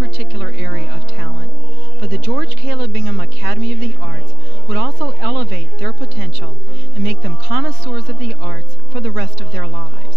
particular area of talent, but the George Caleb Bingham Academy of the Arts would also elevate their potential and make them connoisseurs of the arts for the rest of their lives.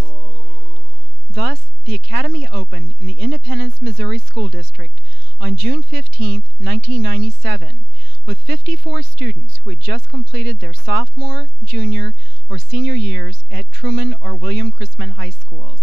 Thus, the Academy opened in the Independence, Missouri School District on June 15, 1997, with 54 students who had just completed their sophomore, junior, or senior years at Truman or William Chrisman High Schools.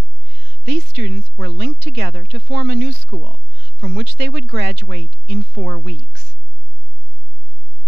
These students were linked together to form a new school, from which they would graduate in four weeks.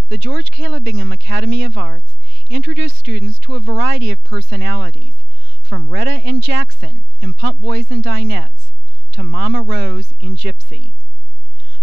The George Caleb Bingham Academy of Arts introduced students to a variety of personalities, from Rhetta and Jackson in Pump Boys and Dinettes to Mama Rose in Gypsy.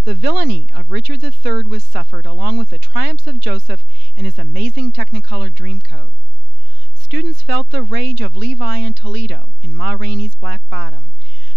The villainy of Richard III was suffered along with the triumphs of Joseph and his amazing Technicolor Dreamcoat. Students felt the rage of Levee and Toledo in Ma Rainey's Black Bottom,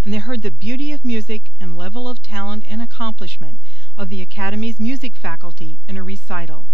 and they heard the beauty of music and level of talent and accomplishment of the Academy's music faculty in a recital.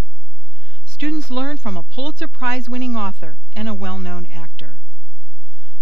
Students learned from a Pulitzer Prize winning author and a well known actor.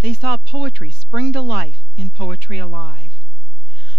They saw poetry spring to life in Poetry Alive.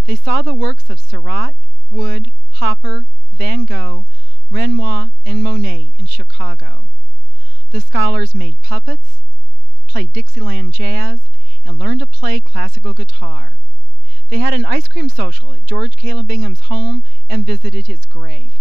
They saw the works of Seurat, Wood, Hopper, Van Gogh, Renoir, and Monet in Chicago. The scholars made puppets, played Dixieland jazz, and learned to play classical guitar. They had an ice cream social at George Caleb Bingham's home and visited his grave.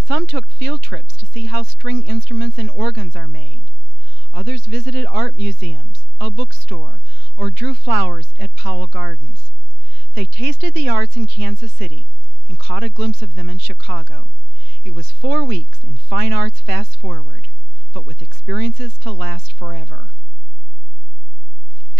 Some took field trips to see how string instruments and organs are made. Others visited art museums, a bookstore, or drew flowers at Powell Gardens. They tasted the arts in Kansas City and caught a glimpse of them in Chicago. It was four weeks in fine arts fast forward, but with experiences to last forever.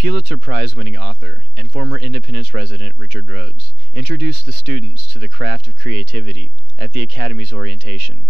Pulitzer Prize winning author and former Independence resident Richard Rhodes introduced the students to the craft of creativity at the Academy's orientation.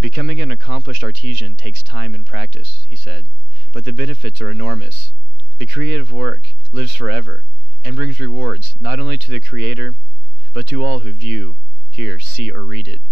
Becoming an accomplished artisan takes time and practice, he said, but the benefits are enormous. The creative work lives forever and brings rewards not only to the creator, but to all who view, hear, see, or read it.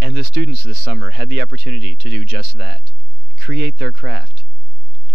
And the students this summer had the opportunity to do just that create their craft.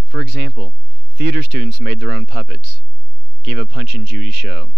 For example, theater students made their own puppets, gave a Punch and Judy show,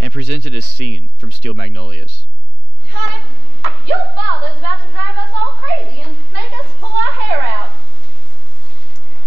and presented a scene from Steel Magnolias. Honey, your father's about to drive us all crazy and make us pull our hair out.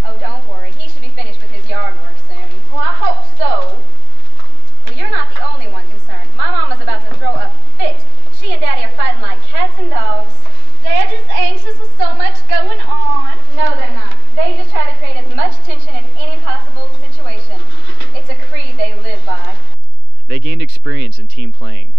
Oh, don't worry. He should be finished with his yard work soon. Well, I hope so. Well, you're not the only one concerned. My mama's about to throw a fit. She and Daddy are fighting like cats and dogs. They're just anxious with so much going on. No, they're not. They just try to create as much tension in any possible situation. It's a creed they live by. They gained experience in team playing,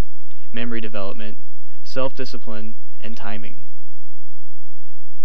memory development, self-discipline, and timing.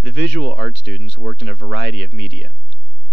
The visual art students worked in a variety of media,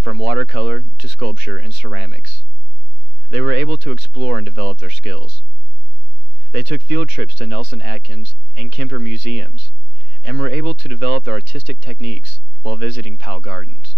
from watercolor to sculpture and ceramics. They were able to explore and develop their skills. They took field trips to Nelson Atkins and Kemper museums and were able to develop their artistic techniques while visiting Powell Gardens.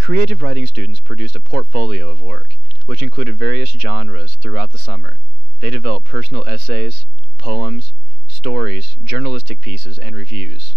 Creative writing students produced a portfolio of work, which included various genres throughout the summer. They developed personal essays, poems, stories, journalistic pieces, and reviews.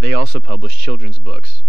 They also published children's books.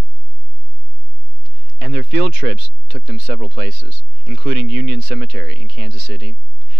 And their field trips took them several places, including Union Cemetery in Kansas City,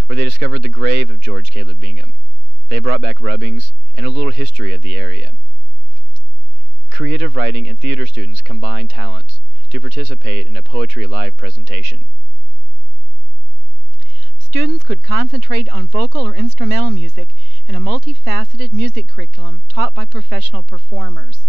where they discovered the grave of George Caleb Bingham. They brought back rubbings and a little history of the area. Creative writing and theater students combined talents to participate in a Poetry Alive presentation. Students could concentrate on vocal or instrumental music in a multifaceted music curriculum taught by professional performers.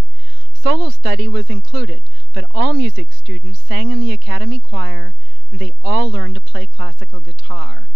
Solo study was included, but all music students sang in the Academy Choir and they all learned to play classical guitar.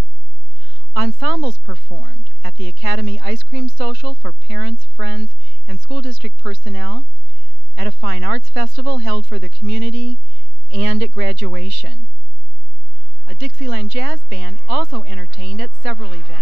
Ensembles performed at the Academy Ice Cream Social for parents, friends, and school district personnel, at a fine arts festival held for the community, and at graduation. A Dixieland Jazz Band also entertained at several events.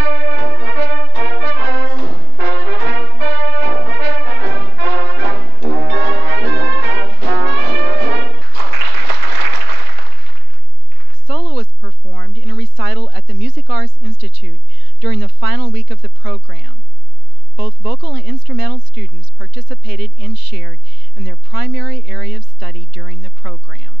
Vocal and instrumental students participated and shared in their primary area of study during the program.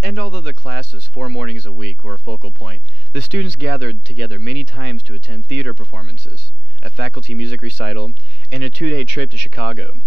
And although the classes four mornings a week were a focal point, the students gathered together many times to attend theater performances, a faculty music recital, and a two-day trip to Chicago.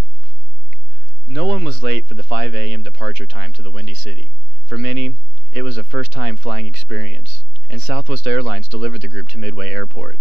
No one was late for the 5 a.m. departure time to the Windy City. For many, it was a first-time flying experience, and Southwest Airlines delivered the group to Midway Airport.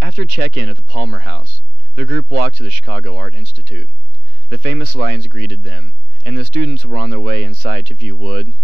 After check-in at the Palmer House, the group walked to the Chicago Art Institute. The famous lions greeted them, and the students were on their way inside to view Wood,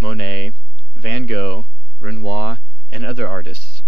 Monet, Van Gogh, Renoir, and other artists.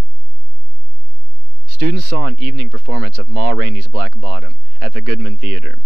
Students saw an evening performance of Ma Rainey's Black Bottom at the Goodman Theater.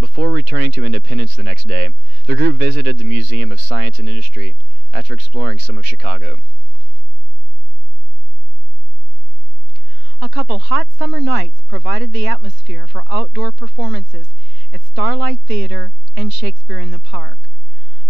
Before returning to Independence the next day, the group visited the Museum of Science and Industry after exploring some of Chicago. A couple hot summer nights provided the atmosphere for outdoor performances at Starlight Theater and Shakespeare in the Park.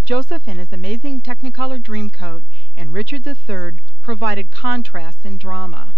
Joseph and his amazing Technicolor Dreamcoat and Richard III provided contrasts in drama.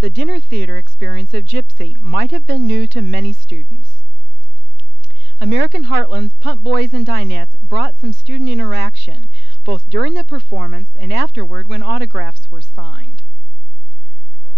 The dinner theater experience of Gypsy might have been new to many students. American Heartland's Pump Boys and Dinettes brought some student interaction, both during the performance and afterward when autographs were signed.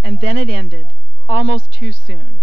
And then it ended, almost too soon.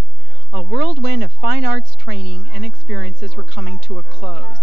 A whirlwind of fine arts training and experiences were coming to a close,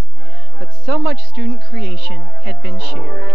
but so much student creation had been shared.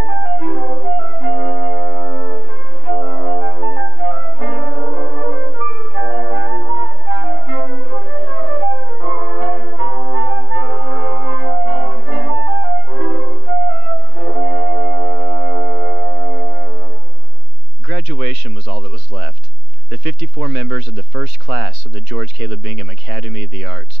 All that was left. The 54 members of the first class of the George Caleb Bingham Academy of the Arts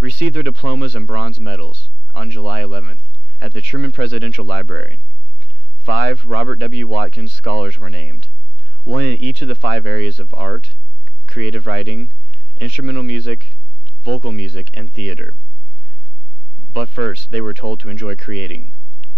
received their diplomas and bronze medals on July 11th at the Truman Presidential Library. Five Robert W. Watkins Scholars were named, one in each of the five areas of art, creative writing, instrumental music, vocal music, and theater. But first, they were told to enjoy creating,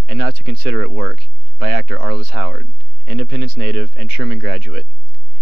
and not to consider it work, by actor Arliss Howard, Independence native and Truman graduate.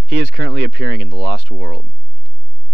He is currently appearing in The Lost World.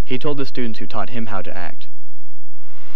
He told the students who taught him how to act.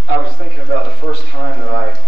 I was thinking about the first time that I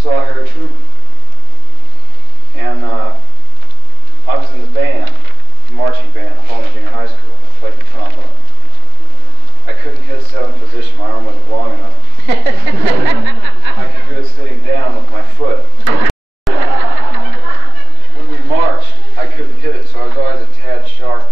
saw Harry Truman. And uh, I was in the band, the marching band at Holman Junior High School. I played the trombone. I couldn't hit seventh position. My arm wasn't long enough. I could do it sitting down with my foot. when we marched, I couldn't hit it, so I was always a tad sharp.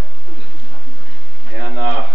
And uh,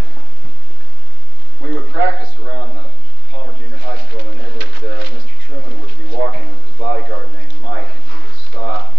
we would practice around the Palmer Junior High School in the neighborhood there. And Mr. Truman would be walking with his bodyguard named Mike, and he would stop.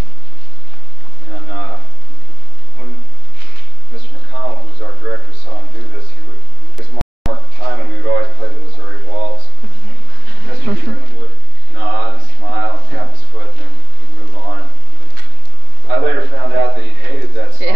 And uh, when Mr. McConnell, who was our director, saw him do this, he would just mark time, and we would always play the Missouri Waltz. Mr. Truman would nod and smile and tap his foot, and then he'd move on. I later found out that he hated that song.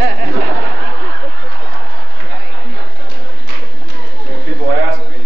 So when people ask me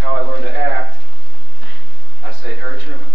how I learned to act, I say Harry Truman.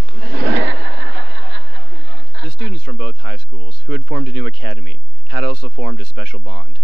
The students from both high schools, who had formed a new academy, had also formed a special bond.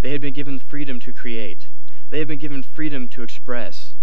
They had been given freedom to create. They had been given freedom to express.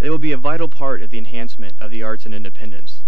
They will be a vital part of the enhancement of the arts and independence.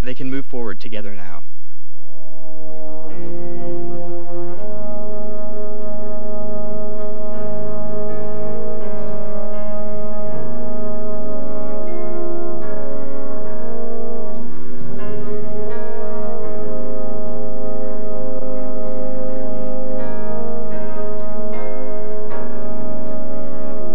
They can move forward together now.